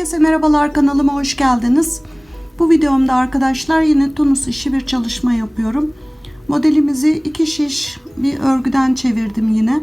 Herkese merhabalar kanalıma hoş geldiniz. Bu videomda arkadaşlar yine Tunus işi bir çalışma yapıyorum. Modelimizi iki şiş bir örgüden çevirdim yine.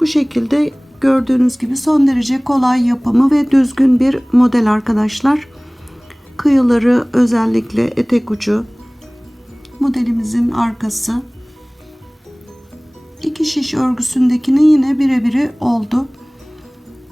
Bu şekilde gördüğünüz gibi son derece kolay yapımı ve düzgün bir model arkadaşlar. Kıyıları özellikle etek ucu. Modelimizin arkası. İki şiş örgüsündekinin yine birebiri oldu.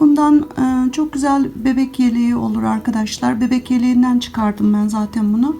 Bundan e, çok güzel bebek yeleği olur arkadaşlar. Bebek yeleğinden çıkardım ben zaten bunu.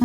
E,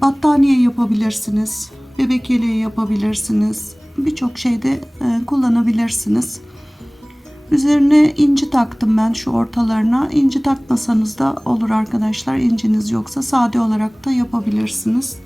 battaniye yapabilirsiniz. Bebek yeleği yapabilirsiniz. Birçok şeyde e, kullanabilirsiniz. Üzerine inci taktım ben şu ortalarına. İnci takmasanız da olur arkadaşlar. İnciniz yoksa sade olarak da yapabilirsiniz.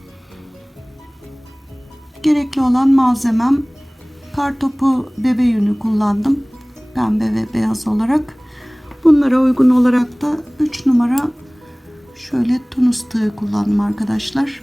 Gerekli olan malzemem kartopu bebe yünü kullandım pembe ve beyaz olarak. Bunlara uygun olarak da 3 numara şöyle tunus tığı kullandım arkadaşlar.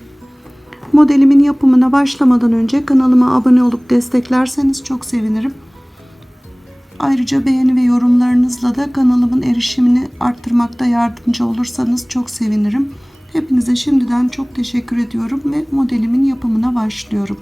Modelimin yapımına başlamadan önce kanalıma abone olup desteklerseniz çok sevinirim. Ayrıca beğeni ve yorumlarınızla da kanalımın erişimini arttırmakta yardımcı olursanız çok sevinirim. Hepinize şimdiden çok teşekkür ediyorum ve modelimin yapımına başlıyorum.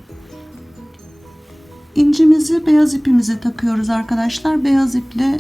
İncimizi beyaz ipimize takıyoruz arkadaşlar. Beyaz iple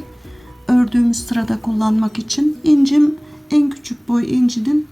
ördüğümüz sırada kullanmak için. İncim en küçük boy incinin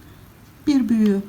bir büyüğü.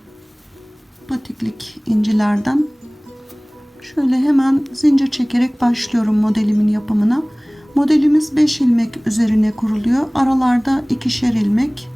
Patiklik incilerden. Şöyle hemen zincir çekerek başlıyorum modelimin yapımına. Modelimiz 5 ilmek üzerine kuruluyor. Aralarda ikişer ilmek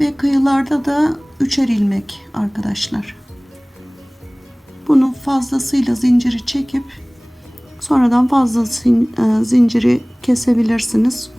ve kıyılarda da üçer ilmek arkadaşlar. Fazlasıyla zinciri çekip sonradan fazla e, zinciri kesebilirsiniz.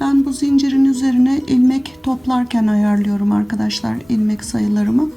Ben bu zincirin üzerine ilmek toplarken ayarlıyorum arkadaşlar ilmek sayılarımı.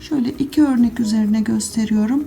Şöyle iki örnek üzerine gösteriyorum.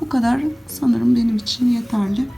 Bu kadar sanırım benim için yeterli.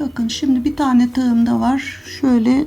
Bakın şimdi bir tane tığım da var. Şöyle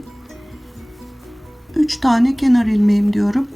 3 tane kenar ilmeğim diyorum.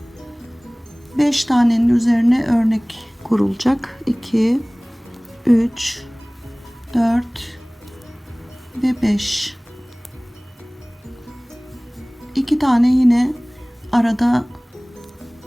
5 tanenin üzerine örnek kurulacak. 2 3 4 ve 5 2 tane yine arada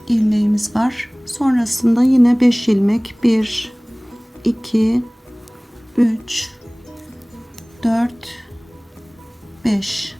ilmeğimiz var. Sonrasında yine 5 ilmek 1 2 3 4 5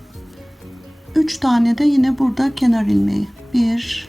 3 tane de yine burada kenar ilmeği. 1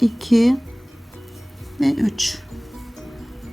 2 ve 3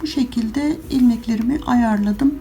bu şekilde ilmeklerimi ayarladım.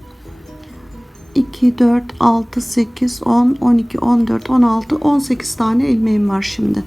2 4 6 8 10 12 14 16 18 tane ilmeğim var şimdi.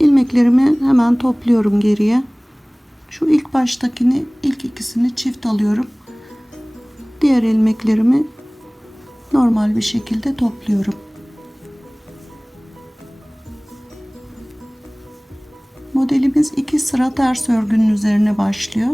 İlmeklerimi hemen topluyorum geriye. Şu ilk baştakini ilk ikisini çift alıyorum. Diğer ilmeklerimi normal bir şekilde topluyorum Modelimiz iki sıra ters örgünün üzerine başlıyor.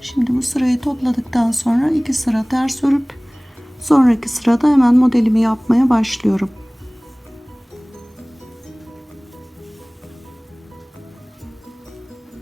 Şimdi bu sırayı topladıktan sonra iki sıra ters örüp sonraki sırada hemen modelimi yapmaya başlıyorum.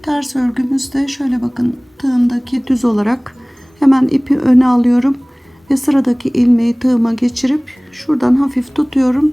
Ters örgümüzde şöyle bakın tığımdaki düz olarak hemen ipi öne alıyorum ve sıradaki ilmeği tığıma geçirip şuradan hafif tutuyorum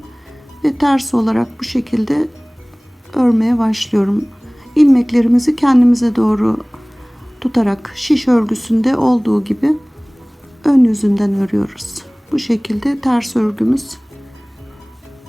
ve ters olarak bu şekilde örmeye başlıyorum. İlmeklerimizi kendimize doğru tutarak şiş örgüsünde olduğu gibi ön yüzünden örüyoruz. Bu şekilde ters örgümüz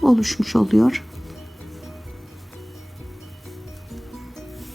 oluşmuş oluyor.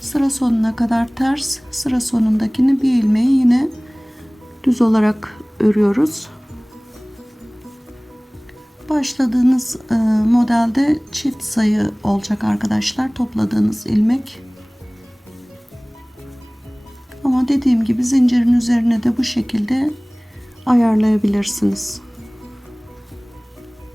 Sıra sonuna kadar ters, sıra sonundakini bir ilmeği yine düz olarak örüyoruz. Başladığınız e, modelde çift sayı olacak arkadaşlar topladığınız ilmek. Ama dediğim gibi zincirin üzerine de bu şekilde ayarlayabilirsiniz.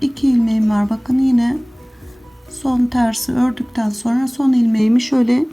İki ilmeğim var. Bakın yine son tersi ördükten sonra son ilmeğimi şöyle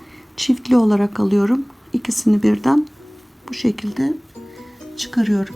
çiftli olarak alıyorum. İkisini birden bu şekilde çıkarıyorum.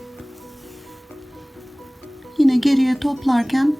Yine geriye toplarken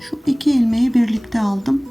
Şu iki ilmeği birlikte aldım.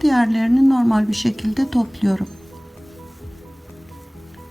Diğerlerini normal bir şekilde topluyorum.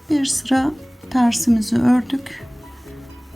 Bir sıra tersimizi ördük.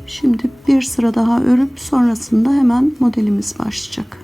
Şimdi bir sıra daha örüp sonrasında hemen modelimiz başlayacak.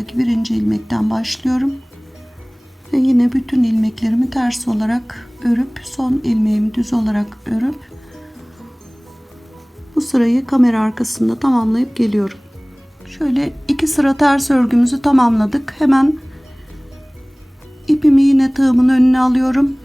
Yanındaki birinci ilmekten başlıyorum. Ve yine bütün ilmeklerimi ters olarak örüp son ilmeğimi düz olarak örüp bu sırayı kamera arkasında tamamlayıp geliyorum. Şöyle iki sıra ters örgümüzü tamamladık. Hemen ipimi yine tığımın önüne alıyorum.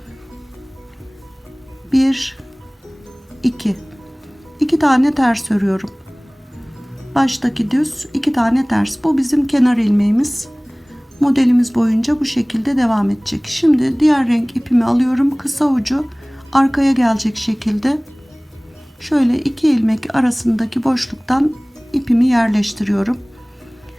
Bir, iki. İki tane ters örüyorum. Baştaki düz, iki tane ters. Bu bizim kenar ilmeğimiz. Modelimiz boyunca bu şekilde devam edecek. Şimdi diğer renk ipimi alıyorum. Kısa ucu arkaya gelecek şekilde şöyle iki ilmek arasındaki boşluktan ipimi yerleştiriyorum.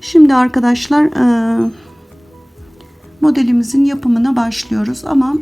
Şimdi arkadaşlar e, modelimizin yapımına başlıyoruz ama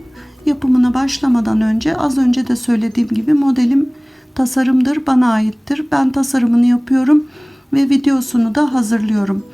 yapımına başlamadan önce az önce de söylediğim gibi modelim tasarımdır bana aittir. Ben tasarımını yapıyorum ve videosunu da hazırlıyorum.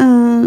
Ee,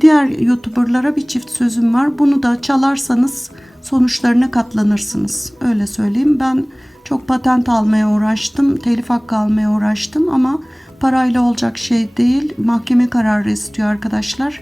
diğer youtuberlara bir çift sözüm var. Bunu da çalarsanız sonuçlarına katlanırsınız. Öyle söyleyeyim. Ben çok patent almaya uğraştım. Telif hakkı almaya uğraştım ama parayla olacak şey değil. Mahkeme kararı istiyor arkadaşlar.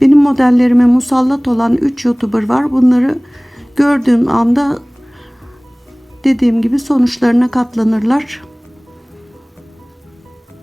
Benim modellerime musallat olan 3 youtuber var. Bunları gördüğüm anda dediğim gibi sonuçlarına katlanırlar.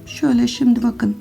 Şöyle şimdi bakın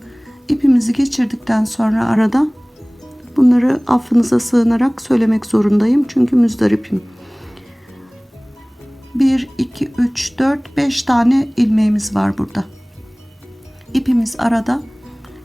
ipimizi geçirdikten sonra arada bunları affınıza sığınarak söylemek zorundayım. Çünkü müzdaripim. 1, 2, 3, 4, 5 tane ilmeğimiz var burada. İpimiz arada.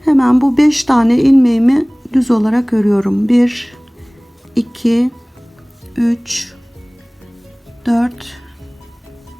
Hemen bu 5 tane ilmeğimi düz olarak örüyorum. 1, 2, 3, 4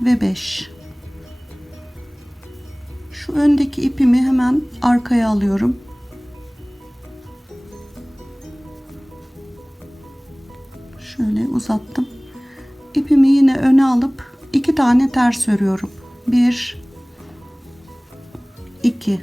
ve 5. Şu öndeki ipimi hemen arkaya alıyorum. Şöyle uzattım. İpimi yine öne alıp iki tane ters örüyorum. 1 2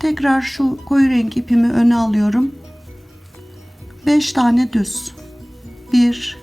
Tekrar şu koyu renk ipimi öne alıyorum. 5 tane düz. 1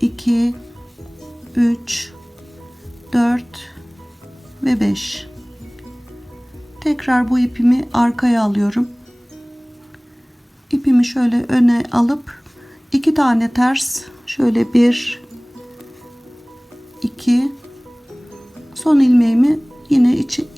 2 3 4 ve 5 tekrar bu ipimi arkaya alıyorum. İpimi şöyle öne alıp iki tane ters şöyle bir iki. Son ilmeğimi yine içi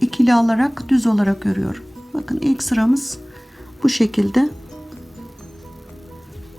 ikili alarak düz olarak örüyorum. Bakın ilk sıramız bu şekilde.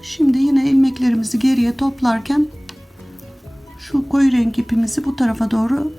Şimdi yine ilmeklerimizi geriye toplarken şu koyu renk ipimizi bu tarafa doğru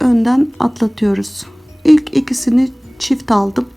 önden atlatıyoruz. İlk ikisini çift aldım.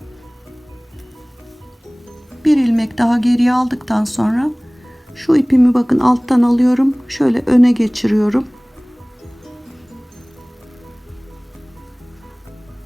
Bir ilmek daha geriye aldıktan sonra şu ipimi bakın alttan alıyorum. Şöyle öne geçiriyorum.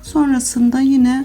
Sonrasında yine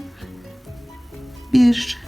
1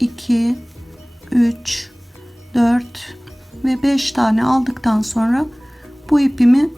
2 3 4 ve 5 tane aldıktan sonra bu ipimi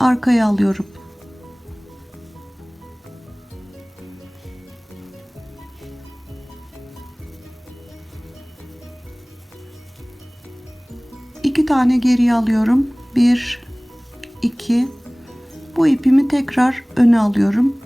arkaya alıyorum. İki tane geriye alıyorum. Bir, iki. Bu ipimi tekrar öne alıyorum.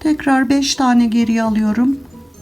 Tekrar beş tane geriye alıyorum.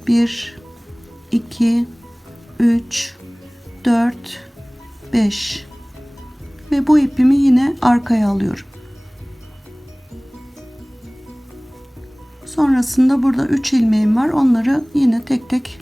Bir, iki, üç, dört, 5 ve bu ipimi yine arkaya alıyorum. Sonrasında burada 3 ilmeğim var. Onları yine tek tek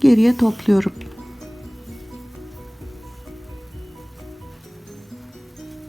geriye topluyorum.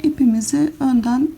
İpimizi önden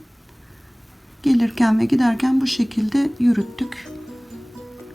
gelirken ve giderken bu şekilde yürüttük.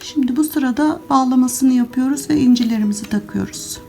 Şimdi bu sırada bağlamasını yapıyoruz ve incilerimizi takıyoruz.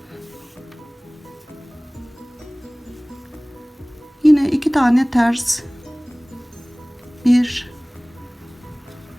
Tane ters. 1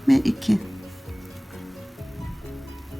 ve 2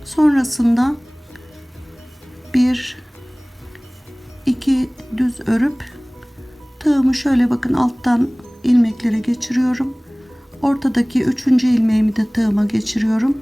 sonrasında bir iki düz örüp tığımı şöyle bakın alttan ilmeklere geçiriyorum. Ortadaki üçüncü ilmeğimi de tığıma geçiriyorum.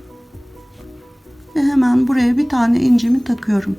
Ve hemen buraya bir tane incimi takıyorum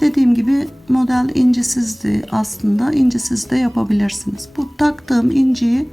dediğim gibi model incisizdi aslında. İncisiz de yapabilirsiniz. Bu taktığım inciyi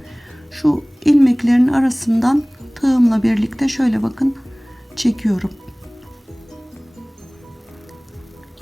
şu ilmeklerin arasından tığımla birlikte şöyle bakın çekiyorum.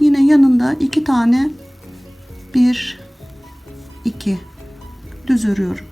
Yine yanında iki tane bir iki düz örüyorum.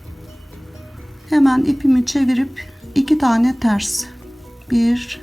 Hemen ipimi çevirip iki tane ters bir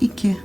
iki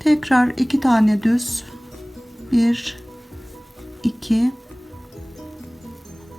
tekrar iki tane düz. Bir iki.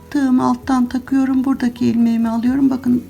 Tığımı alttan takıyorum. Buradaki ilmeğimi alıyorum. Bakın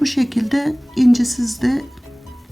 bu şekilde incisiz de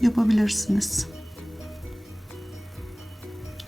yapabilirsiniz.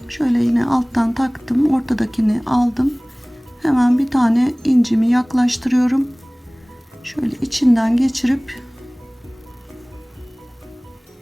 Şöyle yine alttan taktım. Ortadakini aldım. Hemen bir tane incimi yaklaştırıyorum. Şöyle içinden geçirip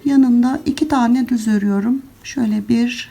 yanında iki tane düz örüyorum şöyle bir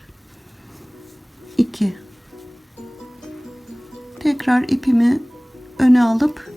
iki. Tekrar ipimi öne alıp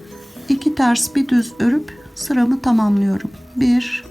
iki ters bir düz örüp sıramı tamamlıyorum. 1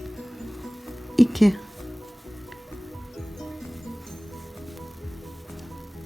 2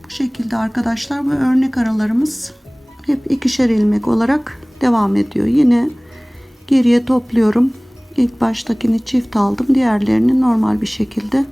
bu şekilde arkadaşlar bu örnek aralarımız hep ikişer ilmek olarak devam ediyor. Yine geriye topluyorum. İlk baştakini çift aldım. Diğerlerini normal bir şekilde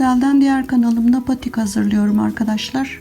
modelden diğer kanalımda patik hazırlıyorum arkadaşlar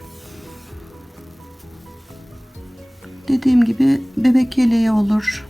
dediğim gibi bebek yeleği olur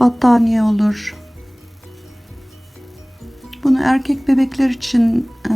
battaniye olur bunu erkek bebekler için e,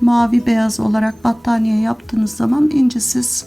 mavi beyaz olarak battaniye yaptığınız zaman incisiz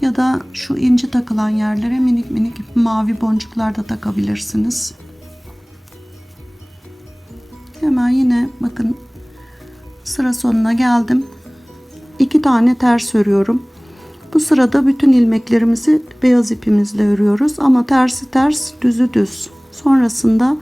ya da şu inci takılan yerlere minik minik mavi boncuklar da takabilirsiniz. Hemen yine bakın sıra sonuna geldim. İki tane ters örüyorum. Bu sırada bütün ilmeklerimizi beyaz ipimizle örüyoruz ama tersi ters düzü düz. Sonrasında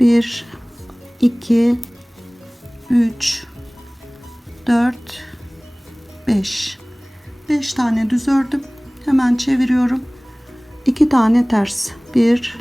1 2 3 4 5 5 tane düz ördüm. Hemen çeviriyorum. 2 tane ters. 1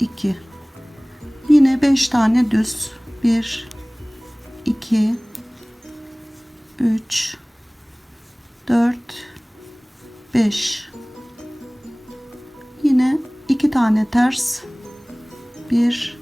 2 Yine 5 tane düz. 1 2 3 4 5 Yine 2 tane ters. 1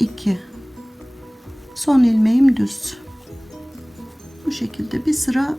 2 Son ilmeğim düz. Bu şekilde bir sıra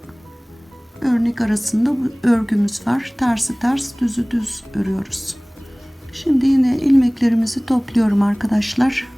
örnek arasında bu örgümüz var. Tersi ters, düzü düz örüyoruz. Şimdi yine ilmeklerimizi topluyorum arkadaşlar.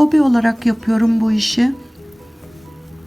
Hobi olarak yapıyorum bu işi.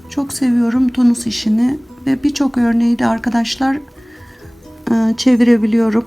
Çok seviyorum tunus işini ve birçok örneği de arkadaşlar e, çevirebiliyorum.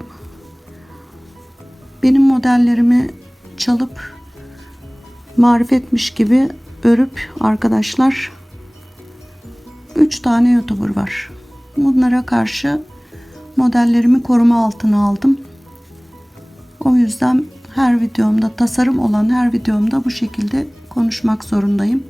Benim modellerimi çalıp marifetmiş gibi örüp arkadaşlar 3 tane youtuber var. Bunlara karşı modellerimi koruma altına aldım. O yüzden her videomda tasarım olan her videomda bu şekilde konuşmak zorundayım.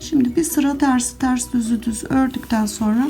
Şimdi bir sıra tersi ters düzü düz ördükten sonra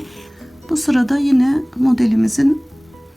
bu sırada yine modelimizin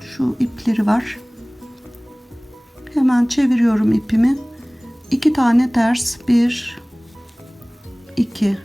şu ipleri var. Hemen çeviriyorum ipimi. 2 tane ters 1 2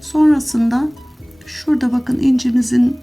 sonrasında şurada bakın incimizin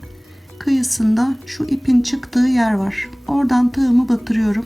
kıyısında şu ipin çıktığı yer var oradan tığımı batırıyorum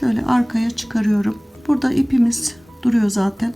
şöyle arkaya çıkarıyorum. Burada ipimiz duruyor zaten.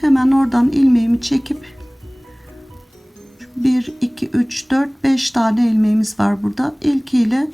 Hemen oradan ilmeğimi çekip 1 2 3 4 5 tane ilmeğimiz var burada. İlkiyle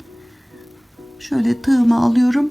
şöyle tığımı alıyorum.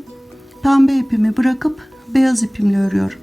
Pembe ipimi bırakıp beyaz ipimle örüyorum.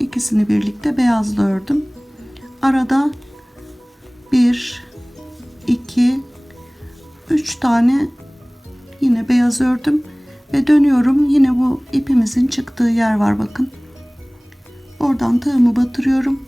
İkisini birlikte beyazla ördüm. Arada 1 2 3 tane yine beyaz ördüm Ve dönüyorum. Yine bu ipimizin çıktığı yer var bakın. Oradan tığımı batırıyorum.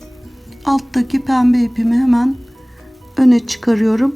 Alttaki pembe ipimi hemen öne çıkarıyorum.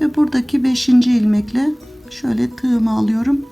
Ve buradaki 5. ilmekle şöyle tığımı alıyorum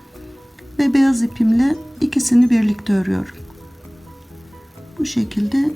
ve beyaz ipimle ikisini birlikte örüyorum. Bu şekilde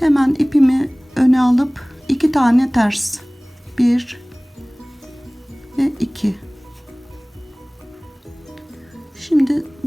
hemen ipimi öne alıp iki tane ters. Bir ve iki.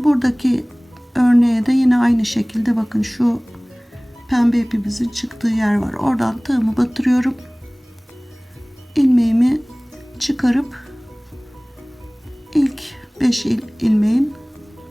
Buradaki örneğe de yine aynı şekilde bakın şu pembe ipimizin çıktığı yer var. Oradan tığımı batırıyorum. ilmeğimi çıkarıp ilk 5 il, ilmeğin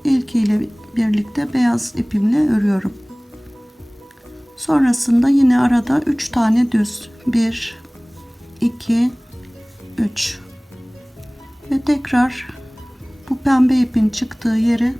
ilkiyle birlikte beyaz ipimle örüyorum. Sonrasında yine arada 3 tane düz. 1 2 3 ve tekrar pembe ipin çıktığı yere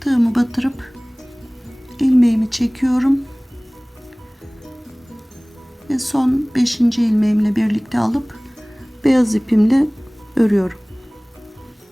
tığımı batırıp ilmeğimi çekiyorum ve son 5. ilmeğimle birlikte alıp beyaz ipimle örüyorum.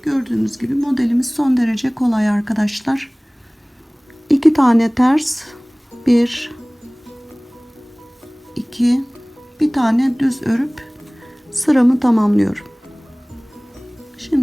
Gördüğünüz gibi modelimiz son derece kolay arkadaşlar. İki tane ters, bir, iki, bir tane düz örüp sıramı tamamlıyorum.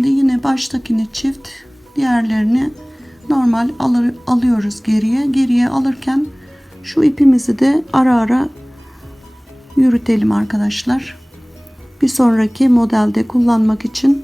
Şimdi yine baştakini çift, diğerlerini normal alır, alıyoruz geriye. Geriye alırken şu ipimizi de ara ara yürütelim arkadaşlar. Bir sonraki modelde kullanmak için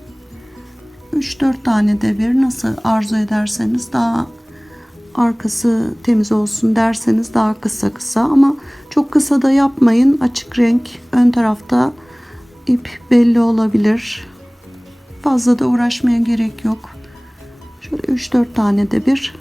3-4 tane de bir nasıl arzu ederseniz daha arkası temiz olsun derseniz daha kısa kısa ama çok kısa da yapmayın açık renk ön tarafta ip belli olabilir fazla da uğraşmaya gerek yok şöyle 3-4 tane de bir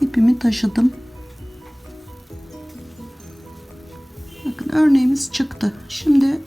ipimi taşıdım bakın örneğimiz çıktı şimdi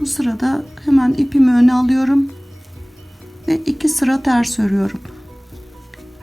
bu sırada hemen ipimi öne alıyorum ve iki sıra ters örüyorum.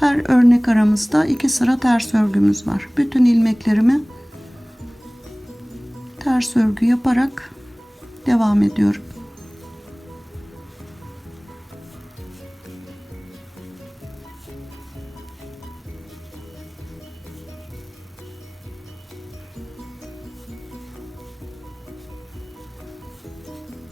Her örnek aramızda iki sıra ters örgümüz var. Bütün ilmeklerimi ters örgü yaparak devam ediyorum.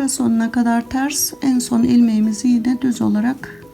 Sıra sonuna kadar ters, en son ilmeğimizi yine düz olarak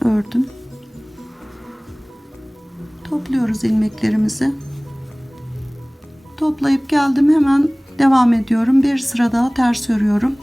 ördüm. Topluyoruz ilmeklerimizi. Toplayıp geldim hemen devam ediyorum. Bir sıra daha ters örüyorum.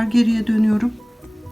Tekrar geriye dönüyorum.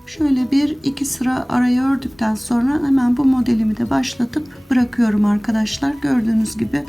Şöyle bir iki sıra araya ördükten sonra hemen bu modelimi de başlatıp bırakıyorum arkadaşlar. Gördüğünüz gibi.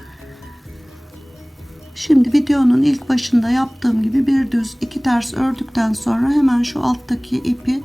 Şimdi videonun ilk başında yaptığım gibi bir düz iki ters ördükten sonra hemen şu alttaki ipi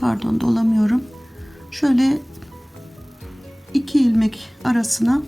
pardon dolamıyorum. Şöyle iki ilmek arasına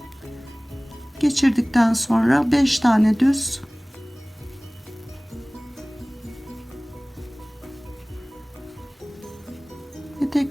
geçirdikten sonra 5 tane düz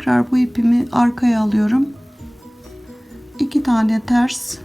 tekrar bu ipimi arkaya alıyorum. iki tane ters.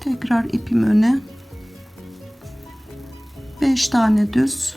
Tekrar ipim öne. 5 tane düz.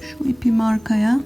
Şu ipimi arkaya.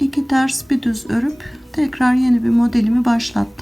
İki ters bir düz örüp tekrar yeni bir modelimi başlattım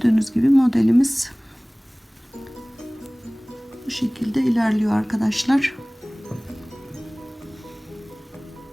gördüğünüz gibi modelimiz bu şekilde ilerliyor arkadaşlar.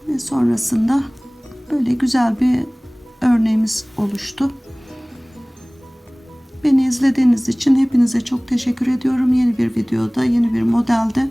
Ve sonrasında böyle güzel bir örneğimiz oluştu. Beni izlediğiniz için hepinize çok teşekkür ediyorum. Yeni bir videoda yeni bir modelde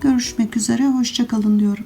görüşmek üzere. Hoşçakalın diyorum